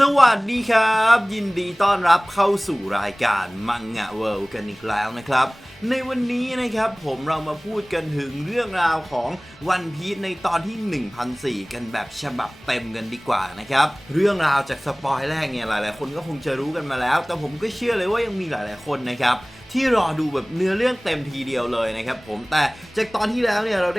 สวัสดีครับ ยินดีต้อนรับเข้าสู่รายการมังงะเวิลด์กันอีกแล้วนะครับ ในวันนี้นะครับผมเรามาพูดกันถึงเรื่องราวของวันพีชในตอนที่ 1004 กันแบบฉบับเต็มกันดีกว่านะครับ เรื่องราวจากสปอยแรกเนี่ยหลาย ๆ คนก็คงจะรู้กันมาแล้ว แต่ผมก็เชื่อเลยว่ายังมีหลาย ๆ คนนะครับที่รอดูแบบเนื้อเรื่องเต็มทีเดียวเลยนะครับผมแต่จากตอนที่แล้วเนี่ยเราไ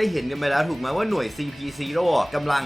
ด้เห็นกันไปแล้วถูกไหมว่าหน่วย CP0 กำลัง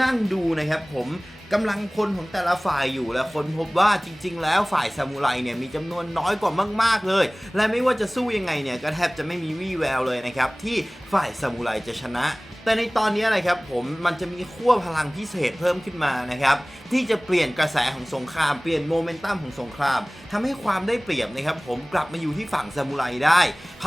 นั่งดูนะครับผม กำลังพลของแต่ละฝ่ายอยู่และคนพบว่าจริง ๆ แล้วฝ่ายซามูไรเนี่ยมีจำนวนน้อยกว่ามาก ๆ เลย และไม่ว่าจะสู้ยังไงเนี่ยก็แทบจะไม่มีวี่แววเลยนะครับที่ฝ่ายซามูไรจะชนะ แต่ในตอนนี้อะไรครับผมมันจะมีขั้วพลังพิเศษเพิ่มขึ้นมานะครับที่จะเปลี่ยนกระแสของสงคราม เปลี่ยนโมเมนตัมของสงครามทำให้ความได้เปรียบนะครับผมกลับมาอยู่ที่ฝั่งซามูไรได้ พ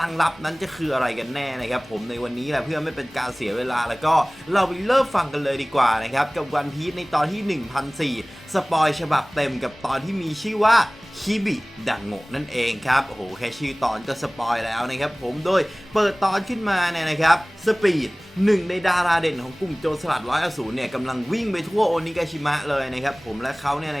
ลังลับนั้นจะคืออะไรกันแน่นะครับผมในวันนี้แหละเพื่อไม่เป็นการเสียเวลาแล้วก็เราไปเริ่มฟังกันเลยดีกว่านะครับกับวันพีชในตอนที่ 1004 สปอยฉบับเต็มกับตอนที่มีชื่อว่า คิบิดังโงนั่นเองครับ โอ้โห แค่ชื่อตอนก็สปอยแล้วนะครับผมโดยเปิดตอนขึ้นมาเนี่ยนะครับสปีดหนึ่งในดาราเด่นของกลุ่มโจรสลัดร้อยอสูรเนี่ยกำลังวิ่งไปทั่วโอนิกาชิมะเลยนะครับผมและเขาเนี่ยน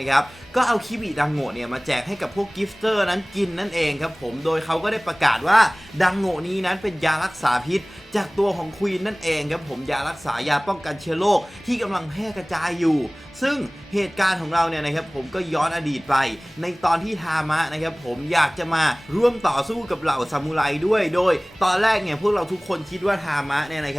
ะครับก็เอาคิบิดังโงเนี่ยมาแจกให้กับพวกกิฟเตอร์นั้นกินนั่นเองครับผมโดยเขาก็ได้ประกาศว่าดังโงนี้นั้นเป็นยารักษาพิษ จากตัวของควีนนั่นเองครับผมยารักษายาป้องกันเชื้อโรคที่กำลังแพร่กระจายอยู่ ซึ่งเหตุการณ์ของเราเนี่ยนะครับผมก็ย้อนอดีตไป ในตอนที่ทามะนะครับผมอยากจะมาร่วมต่อสู้กับเหล่าซามูไรด้วย โดย ตอนแรกเนี่ยพวกเราทุกคนคิดว่าทามะเนี่ยนะค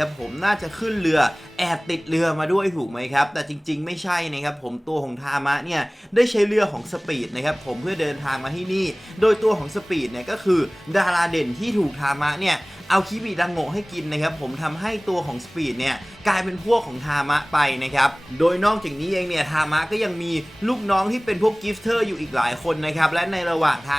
รับผมน่าจะขึ้นเรือแอบติดเรือมาด้วยถูกไหมครับ แต่จริงๆ ไม่ใช่นะครับผมตัวของทามะเนี่ยได้ใช้เรือของสปีดนะครับผมเพื่อเดินทางมาที่นี่ โดยตัวของสปีดเนี่ยก็คือดาราเด่นที่ถูกทามะเนี่ย เอาคิบิดังโงให้กินนะครับผมทำให้ตัวของสปีดเนี่ยกลายเป็นพวกของทามะไปนะครับ โดยนอกจากนี้เองเนี่ยทามะก็ยังมีลูกน้องที่เป็นพวกกิฟเตอร์อยู่อีกหลายคนนะครับ และในระหว่างทา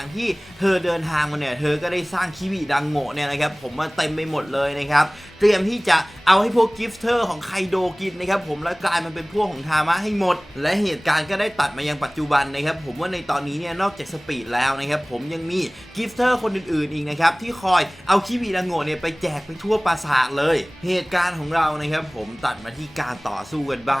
งที่เธอเดินทางมาเนี่ย เธอก็ได้สร้างคิบิดังโงเนี่ยนะครับ ผมมาเต็มไปหมดเลยนะครับ เตรียมที่จะเอาให้พวกกิฟเตอร์ของไคโดกินนะครับ ผมแล้วกลายมันเป็นพวกของทามะให้หมด และเหตุการณ์ก็ได้ตัดมายังปัจจุบันนะครับ ผมว่าในตอนนี้เนี่ยนอกจากสปีดแล้วนะครับผมยังมีกิฟเตอร์คนอื่นๆอีกนะครับที่คอยเอาคิบิดังโงะเนี่ยไปแจกไปทั่วปราสาทเลย เหตุการณ์ของเรานะครับผมตัดมาที่การต่อสู้กันบ้า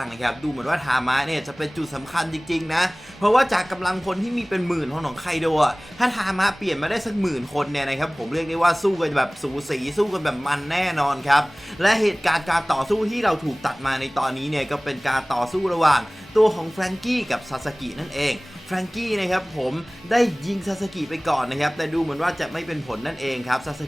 งนะครับ ดูเหมือนว่าทามะเนี่ยจะเป็นจุดสำคัญจริงๆนะ เพราะว่าจากกำลังพลที่มีเป็นหมื่นของหนองไคโดะถ้าทามะเปลี่ยนมาได้สักหมื่นคนเนี่ยนะครับผมเรียกได้ว่าสู้กันแบบสูสีสู้กันแบบมันแน่นอนครับ และเหตุการณ์การต่อสู้ที่เราถูกตัดมาในตอนนี้เนี่ยก็เป็นการต่อสู้ระหว่างตัวของแฟรงกี้กับซาสกินั่นเอง ฟรงกี้นะครับผมได้ยิงซาสกิไปก่อนนะครับ แต่ดูเหมือนว่าจะไม่เป็นผลนั่นเองครับซาส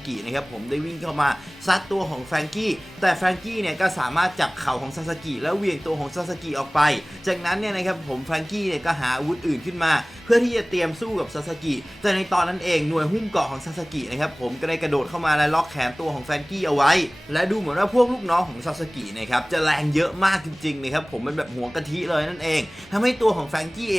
กินะครับผมได้วิ่งเข้ามาซัดตัวของแฟรงกี้แต่แฟรงกี้เนี่ยก็สามารถจับเข่าของซาสกิแล้วเหวี่ยงตัวของซาสกิออกไป จากนั้นเนี่ยนะครับผมแฟรงกี้เนี่ยก็หาอาวุธอื่นขึ้นมา เพื่อที่จะเตรียมสู้กับซาสกิแต่ในตอนนั้นเองหน่วยหุ้มเกาะของซาสกินะครับผมก็ได้กระโดดเข้ามาและล็อกแขนตัวของแฟรงกี้เอาไว้ และดูเหมือนว่าพวกลูกน้องของซาสกินะครับจะแรงเยอะมากจริงๆนะครับผมเป็นแบบหัวกะทิเลยนั่นเองทำให้ตัวของแฟรงกี้เอ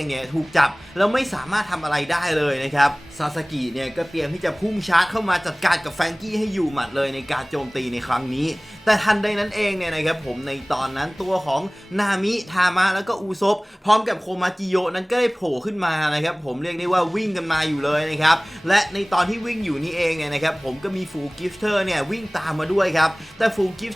งเนี่ยถูกจับแล้วไม่สามารถทำอะไรได้เลยนะครับ ซาสกิเนี่ยก็เตรียมที่จะพุ่งชาร์จเข้ามาจัดการกับแฟรงกี้ให้อยู่หมัดเลยในการโจมตีในครั้งนี้ แต่ทันใดนั้นเองเนี่ยนะครับผมในตอนนั้นตัวของนามิทามะแล้วก็อูซบพร้อมกับโคมาจิโยนั้นก็ได้โผล่ขึ้นมานะครับผมเรียกได้ว่าวิ่งกันมาอยู่เลยนะครับและในตอนที่วิ่งอยู่นี่เองเนี่ยนะครับผมก็มีฟูกิฟเตอร์เนี่ยวิ่งตามมาด้วยครับแต่ฟูกิฟ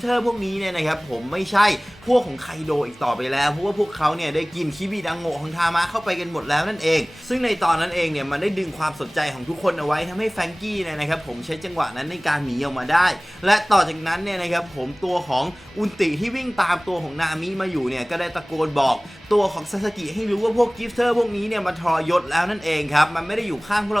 เตอร์พวกนี้เนี่ยนะครับผมไม่ใช่พวกของไคโดอีกต่อไปแล้วเพราะว่าพวกเขาเนี่ยได้กินคิบิดังโงของทามะเข้าไปกันหมดแล้วนั่นเอง ซึ่งในตอนนั้นเองเนี่ยมันได้ดึงความสนใจของทุกคนเอาไว้ทำให้แฟรงกี้เนี่ยนะครับผมใช้จังหวะนั้นในการหนีออกมาได้ และต่อจากนั้นเนี่ยนะครับผมตัวของอุนติที่วิ่งตามตัวของนามิมาอยู่เนี่ยก็ได้ตะโกนบอกตัวของซาสกิให้รู้ว่าพวกกิฟเตอร์พวกนี้เนี่ยมาทรยศแล้วนั่นเองครับมันไม่ได้อยู่ข้างพวกเร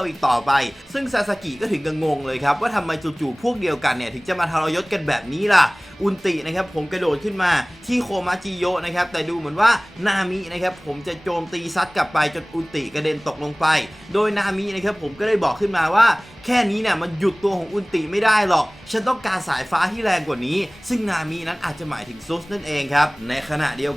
าอีกต่อไป ซึ่งซาสกิก็ถึงกับงงเลยครับว่าทำไมจู่ๆพวกเดียวกันเนี่ยถึงจะมาทรยศกันแบบนี้ล่ะ อุนตินะครับผมกระโดดขึ้นมาที่โคมาจิโยนะครับแต่ดูเหมือนว่านามินะครับผมจะโจมตีซัดกลับไปจนอุนติกระเด็นตกลงไป โดยนามินะครับผมก็ได้บอกขึ้นมาว่า แค่นี้เนี่ยมันหยุดตัวของอุนติไม่ได้หรอก ฉันต้องการสายฟ้าที่แรงกว่านี้ ซึ่งนามินั้นอาจจะหมายถึงซุสนั่นเองครับ ในขณะเดียว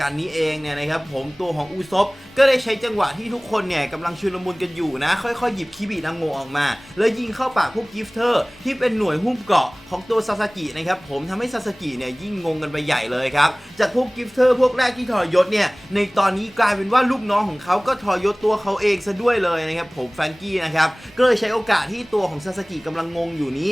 กันนี้เองเนี่ยนะครับผมตัวของอูซบก็ได้ใช้จังหวะที่ทุกคนเนี่ยกำลังชุลมุนกันอยู่นะ ค่อยๆ หยิบคิบินังโงออกมา แล้วยิงเข้าปากพวกกิฟเตอร์ที่เป็นหน่วยหุ้มเกราะของตัวซาสกินะครับผมทำให้ซาสกิเนี่ยยิ่งงงกันไปใหญ่เลยครับ จากพวกกิฟเตอร์พวกแรกที่ทรยศเนี่ยในตอนนี้กลายเป็นว่าลูกน้องของเขาก็ทรยศตัวเขาเองซะด้วยเลยนะครับผมแฟรงกี้นะครับก็เลยใช้โอกาสที่ตัวของซาสกิกำลังงงอยู่นี้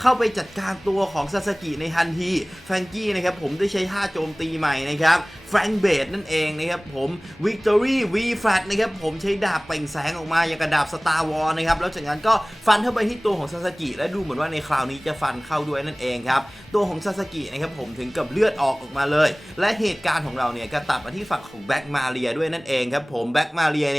เข้าไปจัดการตัวของซาสกิในทันทีแฟงกี้นะครับผมได้ใช้ท่าโจมตีใหม่นะครับ แฟรงเบดนั่นเองนะครับผม Victory V Flat นะครับผมใช้ดาบเปล่งแสงออกมาอย่างกระดาบ Star Wars นะครับแล้วจากนั้นก็ฟันเข้าไปที่ตัวของซาสกิและดูเหมือนว่าในคราวนี้จะฟันเข้าด้วยนั่นเองครับตัวของซาสกินะครับผมถึงกับเลือดออกออกมาเลย และเหตุการณ์ของเราเนี่ยก็ตัดมาที่ฝั่งของแบ็กมาเรียด้วยนั่นเองครับผมแบ็กมาเรียเ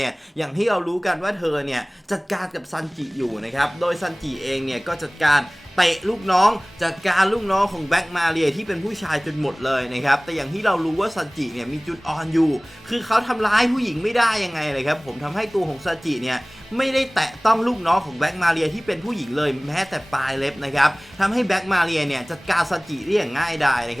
นี่ยอย่างที่เรารู้กันว่าเธอเนี่ยจัดการกับซันจิอยู่นะครับโดยซันจิเองเนี่ยก็จัดการ เตะลูกน้องจัดการลูกน้องของแบ็กมาเรียที่เป็นผู้ชายจนหมดเลยนะครับ แต่อย่างที่เรารู้ว่าซันจิเนี่ยมีจุดอ่อนอยู่ คือเขาทำร้ายผู้หญิงไม่ได้ยังไงเลยครับ ผมทำให้ตัวของซันจิเนี่ยไม่ได้แตะต้องลูกน้องของแบ็กมาเรียที่เป็นผู้หญิงเลยแม้แต่ปลายเล็บนะครับทำให้แบ็กมาเรียเนี่ยจัดการซันจิได้อย่างง่ายดายนะค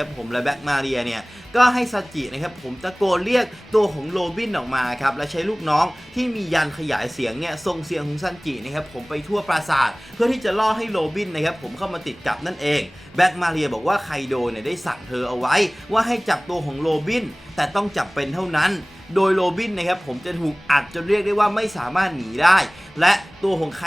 รับผมและแบ็กมาเรียเนี่ยก็ให้ซันจินะครับผมตะโกนเรียกตัวของโรบินออกมาครับและใช้ลูกน้องที่มียันขยายเสียงเนี่ยส่งเสียงของซันจินะครับผมไปทั่วปราสาท เพื่อที่จะล่อให้โรบินนะครับผมเข้ามาติดกับนั่นเองแบ็กมาเรียบอกว่าไคโดเนี่ยได้สั่งเธอเอาไว้ ว่าให้จับตัวของโรบิน แต่ต้องจับเป็นเท่านั้น โดยโรบินนะครับผมจะถูกอัดจนเรียกได้ว่าไม่สามารถหนีได้ และตัวของไค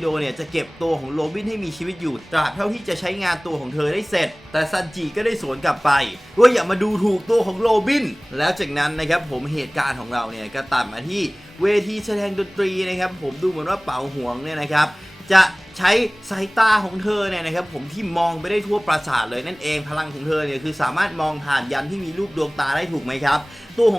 โดเนี่ยจะเก็บตัวของโรบินให้มีชีวิตอยู่ตราบเท่าที่จะใช้งานตัวของเธอได้เสร็จ แต่ซันจิก็ได้สวนกลับไปว่าอย่ามาดูถูกตัวของโรบิน แล้วจากนั้นนะครับผมเหตุการณ์ของเราเนี่ยก็ตัดมาที่เวทีแสดงดนตรีนะครับผมดูเหมือนว่าเป๋าหวงเนี่ยนะครับจะ ใช้สายตาของเธอเนี่ยนะครับผมที่มองไปได้ทั่วปราสาทเลยนั่นเองพลังของเธอเนี่ยคือสามารถมองผ่านยันที่มีรูปดวงตาได้ถูกไหมครับ ตัวข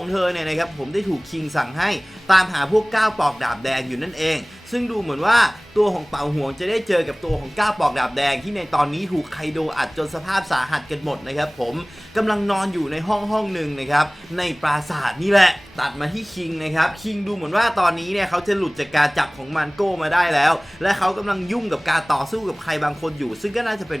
องเธอเนี่ยนะครับผมได้ถูกคิงสั่งให้ตามหาพวกก้าวปอกดาบแดงอยู่นั่นเอง ซึ่งดูเหมือนว่าตัวของเป่าห่วงจะได้เจอกับตัวของก้าวปอกดาบแดงที่ในตอนนี้ถูกไคโดอัดจนสภาพสาหัสกันหมดนะครับผมกำลังนอนอยู่ในห้องห้องหนึ่งนะครับในปราสาทนี่แหละตัดมาที่คิงนะครับคิงดูเหมือนว่าตอนนี้เนี่ยเขาจะหลุดจากการจับของมันโก้มาได้แล้ว และเขากำลังยุ่งกับการต่อสู้กับใครบางคนอยู่ ซึ่งก็น่าจะเป็น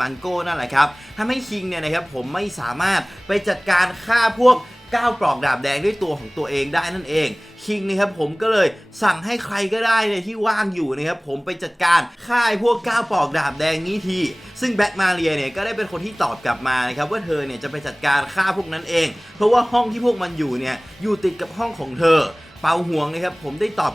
มันโก้นั่นแหละครับทำให้คิงเนี่ยนะครับผมไม่สามารถไปจัดการฆ่าพวก ก้าวปลอกดาบแดงด้วยตัวของตัวเองได้นั่นเองคิงนะครับผมก็เลยสั่งให้ใครก็ได้เนี่ยที่ว่างอยู่นะครับผมไปจัดการค่ายพวกก้าวปลอกดาบแดงนี้ที ซึ่งแบ็กมาเรียเนี่ยก็ได้เป็นคนที่ตอบกลับมานะครับว่าเธอเนี่ยจะไปจัดการฆ่าพวกนั้นเอง เพราะว่าห้องที่พวกมันอยู่เนี่ยอยู่ติดกับห้องของเธอ เปาห่วงนะครับผมได้ตอบ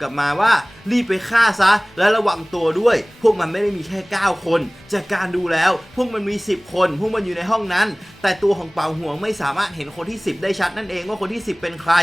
กลับมาว่า รีบไปฆ่าซะ และระวังตัวด้วย พวกมันไม่ได้มีแค่ 9 คน จากการดูแล้ว พวกมันมี 10 คน พวกมันอยู่ในห้องนั้น แต่ตัวของเปาห่วงไม่สามารถเห็นคนที่ 10 ได้ชัดนั่นเองว่าคนที่ 10 เป็นใคร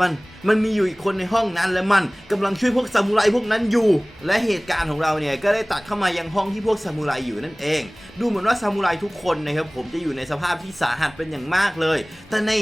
มัน มันมีอยู่อีกคนในห้องนั้นและมันกำลังช่วยพวกซามูไรพวกนั้นอยู่ และเหตุการณ์ของเราเนี่ยก็ได้ตัดเข้ามายังห้องที่พวกซามูไรอยู่นั่นเอง ดูเหมือนว่าซามูไรทุกคนนะครับผมจะอยู่ในสภาพที่สาหัสเป็นอย่างมากเลย แต่ใน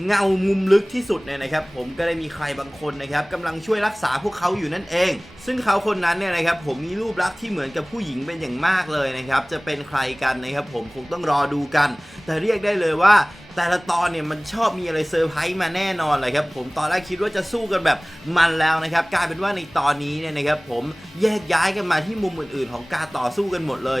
เงามุมลึกที่สุดเนี่ยนะครับผมก็ได้มีใครบางคนนะครับกำลังช่วยรักษาพวกเขาอยู่นั่นเอง ซึ่งเขาคนนั้นเนี่ยนะครับผมมีรูปลักษณ์ที่เหมือนกับผู้หญิงเป็นอย่างมากเลยนะครับ จะเป็นใครกันนะครับผมคงต้องรอดูกัน แต่เรียกได้เลยว่าแต่ละตอนเนี่ยมันชอบมีอะไรเซอร์ไพรส์มาแน่นอนเลยครับผมตอนแรกคิดว่าจะสู้กันแบบมันแล้วนะครับกลายเป็นว่าในตอนนี้เนี่ยนะครับผมแยกย้ายกันมาที่มุมอื่น ๆ ของการต่อสู้กันหมดเลย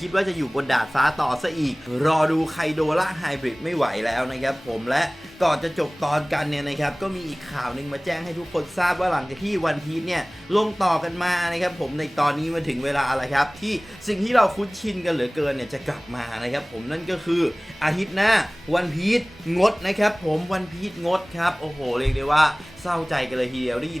คิดว่าจะอยู่บนดาดฟ้าต่อซะอีก รอดูไคโดล่าไฮบริดไม่ไหวแล้วนะครับผมและก่อนจะจบตอนกันเนี่ยนะครับก็มีอีกข่าวหนึ่งมาแจ้งให้ทุกคนทราบว่าหลังจากที่วันพีชเนี่ยลงต่อกันมานะครับผมในตอนนี้มาถึงเวลาอะไรครับ ที่สิ่งที่เราคุ้นชินกันเหลือเกินเนี่ยจะกลับมานะครับผมนั่นก็คืออาทิตย์หน้าวันพีชงดนะครับ ผมวันพีชงดครับโอ้โหเรียกได้ว่าเศร้าใจกันเลยทีเดียวได้ยิ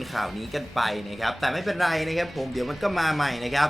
นข่าวนี้กันไปนะครับแต่ไม่เป็นไรนะครับผมเดี๋ยวมันก็มาใหม่นะครับ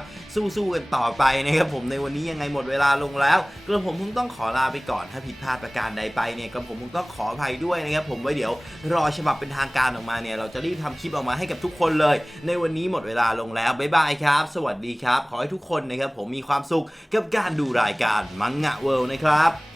สู้ๆกันต่อไปนะครับผมในวันนี้ยังไงหมดเวลาลงแล้วกระผมคงต้องขอลาไปก่อนถ้าผิดพลาดประการใดไปเนี่ยกระผมคงต้องขออภัยด้วยนะครับผมไว้เดี๋ยวรอฉบับเป็นทางการออกมาเนี่ยเราจะรีบทำคลิปออกมาให้กับทุกคนเลย ในวันนี้หมดเวลาลงแล้วบ๊ายบายครับ สวัสดีครับ ขอให้ทุกคนนะครับผมมีความสุขกับการดูรายการมังงะเวิลด์นะครับ